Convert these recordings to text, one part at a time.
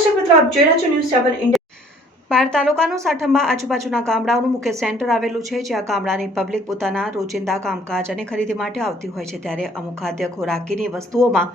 નમસ્કાર મિત્રો આપ જોઈ રહ્યા છો ન્યૂઝ સેવન ઇન્ડિયા. બાર તાલુકાનું સાઠંબા આજુબાજુના ગામડાઓનું મુખ્ય સેન્ટર આવેલું છે, જ્યાં ગામડાની પબ્લિક પોતાના રોજિંદા કામકાજ અને ખરીદી માટે આવતી હોય છે. ત્યારે અમુક ખાદ્ય ખોરાકીની વસ્તુઓમાં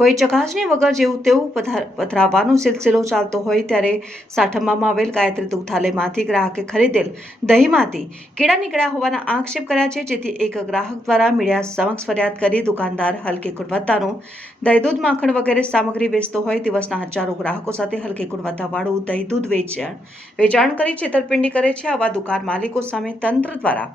કોઈ ચકાસણી વગર જેવું તેવું પથરાવવાનો સિલસિલો ચાલતો હોય, ત્યારે સાઠંબામાં આવેલ ગાયત્રી દુગ્ધાલયમાંથી ગ્રાહકે ખરીદેલ દહીંમાંથી કીડા નીકળ્યા હોવાના આક્ષેપ કર્યા છે. જેથી એક ગ્રાહક દ્વારા મીડિયા સમક્ષ ફરિયાદ કરી દુકાનદાર હલકી ગુણવત્તાનું દહીં દૂધ માખણ વગેરે સામગ્રી વેચતો હોય, દિવસના હજારો ગ્રાહકો સાથે હલકી ગુણવત્તાવાળું દહીં દૂધ વેચાણ વેચાણ કરી છેતરપિંડી કરે છે. આવા દુકાન માલિકો સામે તંત્ર દ્વારા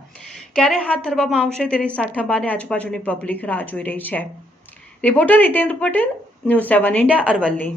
ક્યારે હાથ ધરવામાં આવશે તેની સાઠંબાને આજુબાજુની પબ્લિક રાહ જોઈ રહી છે. Reporter Hitendra Patel news seven India Aravalli.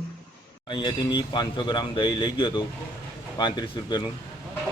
અહીંયાથી મેં પાંચસો ગ્રામ દહીં લઈ ગયો હતો પાંત્રીસ રૂપિયાનું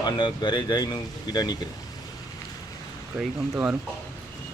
અને ઘરે જઈને પીડા નીકળે કઈ કામ તમારું?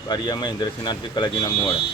બારિયામાં ઇન્દ્રસિંહનાથજી કલાજીના મુવાડા